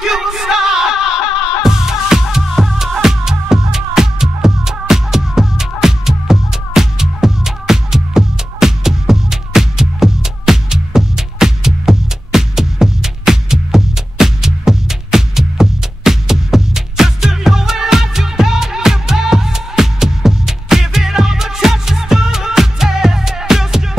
make you stop.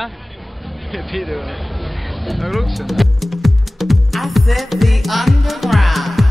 I said the underground,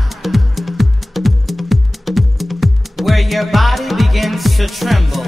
where your body begins to tremble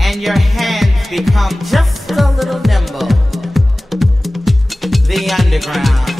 and your hands become just a little nimble. The underground.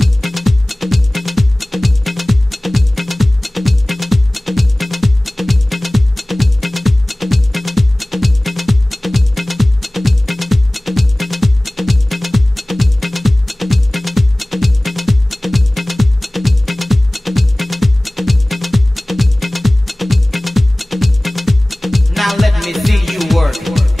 work.